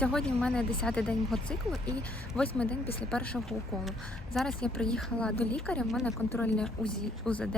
Сьогодні в мене 10-й день мого циклу і 8-й день після першого уколу. Зараз я приїхала до лікаря, в мене контрольне УЗІ, УЗД.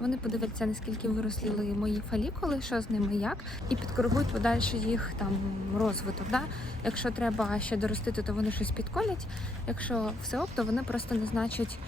Вони подивляться, наскільки виросли мої фолікули, що з ними як, і підкоригують подальший їх там розвиток. Да? Якщо треба ще доростити, то вони щось підколять. Якщо все ок, то вони просто назначать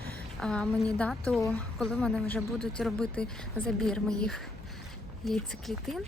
а, мені дату, коли в мене вже будуть робити забір моїх яйцеклітин.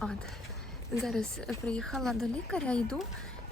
От. Зараз приїхала до лікаря, йду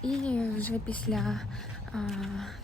і вже після а,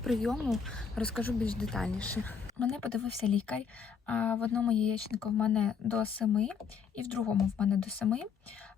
прийому розкажу більш детальніше. Мене подивився лікар. А, в одному яєчнику в мене до 7, і в другому в мене до 7.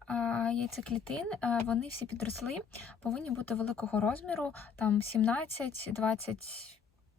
А, яйцеклітин, вони всі підросли, повинні бути великого розміру, там 17-20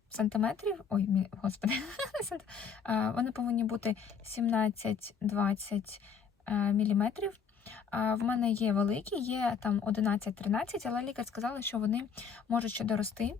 сантиметрів. Ой, мі- господи, вони повинні бути 17-20 міліметрів. В мене є великі, є там 11-13, але лікар сказала, що вони можуть ще дорости.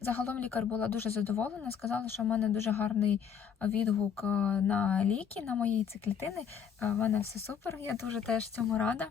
Загалом лікар була дуже задоволена, сказала, що в мене дуже гарний відгук е, на ліки, на мої циклітини. Е, В мене все супер, я дуже теж цьому рада.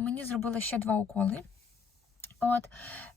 Мені зробили ще два уколи. От,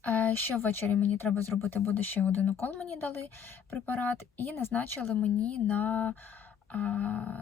е, ще ввечері мені треба зробити буде ще один укол. Мені дали препарат, і назначили мені на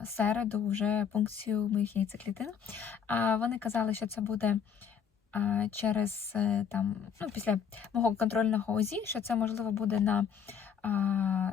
середу вже пункцію моїх яйцеклітин. Вони казали, що це буде через е, там, ну, після мого контрольного УЗІ, що це можливо буде на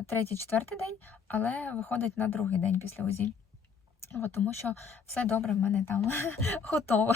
третій-четвертий день, але виходить на другий день після УЗІ. От, тому що все добре в мене там готово.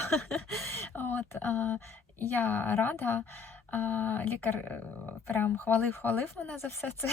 От, а, я рада. А, лікар е, прям хвалив-хвалив мене за все це,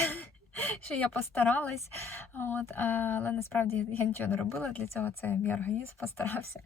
що я постаралась. От, але насправді я нічого не робила для цього, це мій організм постарався.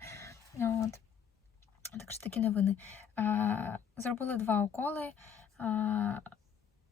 От. Так що такі новини. Зробили два уколи.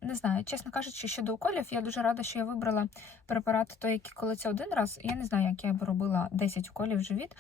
Не знаю, чесно кажучи, щодо уколів, я дуже рада, що я вибрала препарат той, який колиться один раз. Я не знаю, як я б робила 10 уколів в живіт.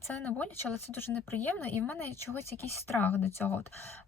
Це не боляче, але це дуже неприємно, і в мене чогось якийсь страх до цього.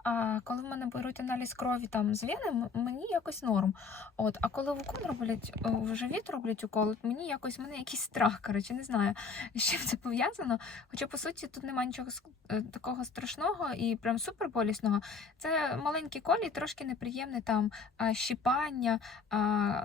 А коли в мене беруть аналіз крові там з вени, мені якось норм. От, а коли в укол роблять в живіт роблять укол, мені якось в мене якийсь страх. Коротше, не знаю, з чим це пов'язано. Хоча, по суті, тут немає нічого е, такого страшного і прям суперболісного. Це маленькі колі, трошки неприємне там щіпання.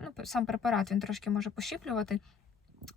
Ну, сам препарат він трошки може пощіплювати.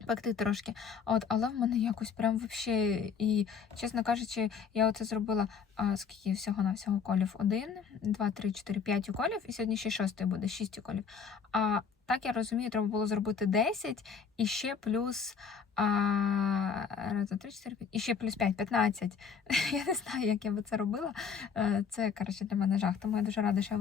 Пекти трошки, от, але в мене якось прям вообще, і чесно кажучи, я оце зробила а, скільки всього на всього колів? Один, два, три, чотири, п'ять уколів, і сьогодні ще шостий буде, шість уколів. А так я розумію, треба було зробити 10 і ще плюс раз, два, три, чотири, п'ять, і ще плюс 5, 15. Я не знаю, як я би це робила. Е, Це коротше для мене жах. Тому я дуже рада, що я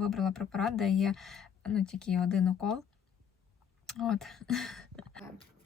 вибрала препарат, де є ну, тільки один укол. От.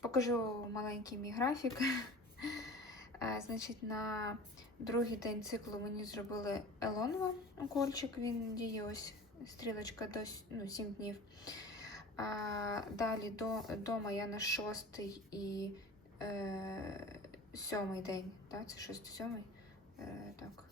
Покажу маленький мій графік. Е, Значить, на другий день циклу мені зробили Елонва укольчик. Він діє ось стрілочка до ну, 7 днів. А, далі до, дома я на шостий і сьомий день. Так, це шостий, сьомий. Е, так,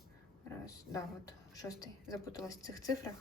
раз, да, от шостий. Запуталась в цих цифрах.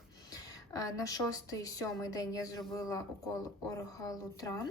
Е, на шостий, сьомий день я зробила укол оргалутран.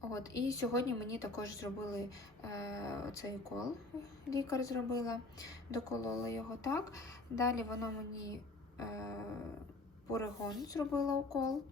От, і сьогодні мені також зробили е, оцей укол. Лікар зробила, доколола його так. Далі вона мені е, порегон зробила укол.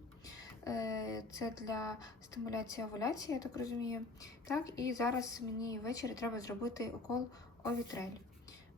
Е, це для стимуляції овуляції, я так розумію. Так, і зараз мені ввечері треба зробити укол овітрель.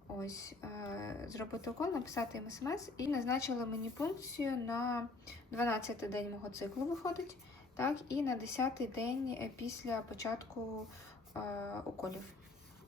Ось, е, зробити укол, написати їм смс і назначили мені пункцію на 12-й день мого циклу виходить так, і на 10-й день після початку е, уколів.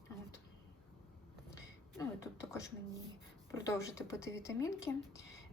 От. Ну і тут також мені продовжити пити вітамінки.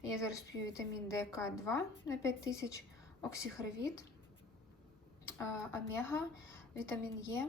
Я зараз п'ю вітамін ДК2 на 5000, оксихравіт, е, омега, вітамін Е.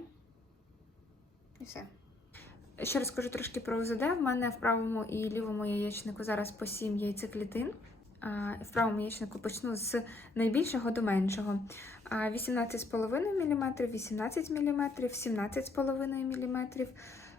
І все. Ще розкажу трошки про УЗД. В мене в правому і лівому яєчнику зараз по 7 яйцеклітин. В правому яєчнику почну з найбільшого до меншого. 18,5 мм, 18 мм, 17,5 мм,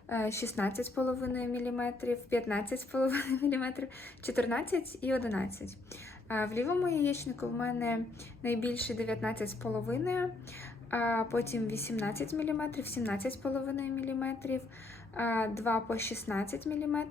е, 16,5 мм, 15,5 мм, 14 і 11. В лівому яєчнику в мене найбільше 19,5 а потім 18 мм, 17,5 мм, 2 по 16 мм,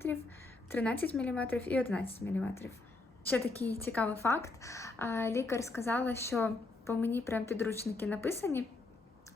13 мм і 11 мм. Ще такий цікавий факт. Лікар сказала, що по мені прям підручники написані.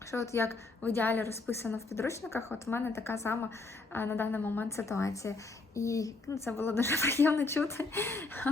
Що от як в ідеалі розписано в підручниках, от в мене така сама а, на даний момент ситуація. І ну, це було дуже приємно чути.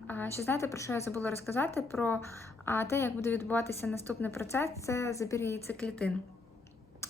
А ще знаєте, про що я забула розказати? Про а, те, як буде відбуватися наступний процес, це забір яйцеклітин.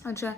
Отже,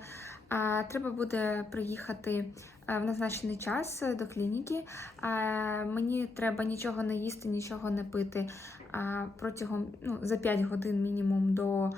а, треба буде приїхати в назначений час до клініки. Мені треба нічого не їсти, нічого не пити протягом ну, за 5 годин мінімум до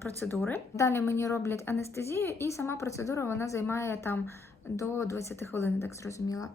процедури. Далі мені роблять анестезію, і сама процедура вона займає там до 20 хвилин, так зрозуміла.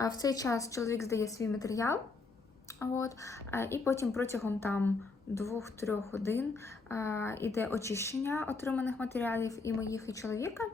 В цей час чоловік здає свій матеріал. От, і потім протягом там 2-3 годин іде очищення отриманих матеріалів і моїх, і чоловіка,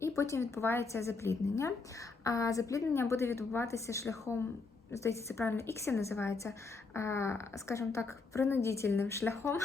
і потім відбувається запліднення. А запліднення буде відбуватися шляхом, здається, це правильно іксі називається, скажімо так, принудительним шляхом.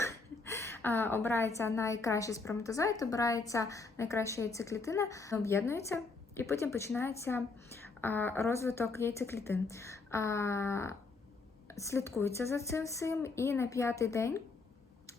Обирається найкращий сперматозоїд, обирається найкраща яйцеклітина, об'єднується, і потім починається розвиток яйцеклітин. Слідкується за цим всім, і на п'ятий день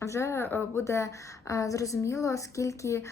вже е, буде е, зрозуміло, скільки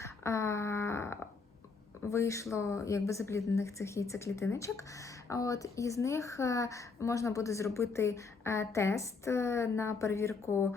вийшло якби запліднених цих яйцеклітиночок. От, із них е, можна буде зробити е, тест е, на перевірку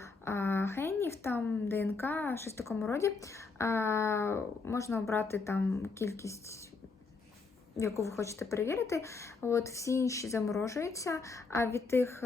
генів, там ДНК, щось в такому роді. Можна обрати там кількість яку ви хочете перевірити. От, всі інші заморожуються, а від тих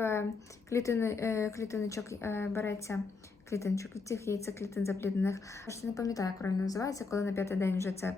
клітин, е, клітиночок береться клітиночок, від цих яйцеклітин запліднених. Я не пам'ятаю, як правильно називається, коли на п'ятий день вже це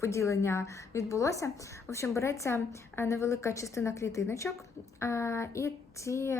поділення відбулося. В общем, береться е, невелика частина клітиночок, е, і ці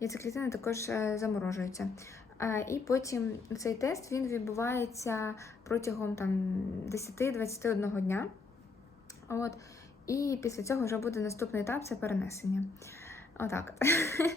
яйцеклітини також е, заморожуються. Е, І потім цей тест він відбувається протягом там 10-21 дня. От. І після цього вже буде наступний етап це перенесення. Отак.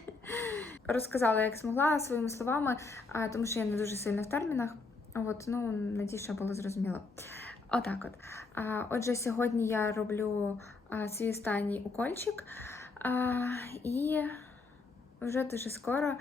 Розказала, як змогла своїми словами, тому що я не дуже сильна в термінах. От, ну, надіюсь, що було зрозуміло. Отак от. Отже, сьогодні я роблю свій останній укольчик. І вже дуже скоро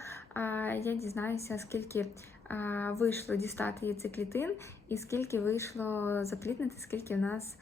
я дізнаюся, скільки вийшло дістати яйцеклітин і скільки вийшло заплітнити, скільки в нас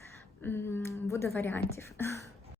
буде варіантів.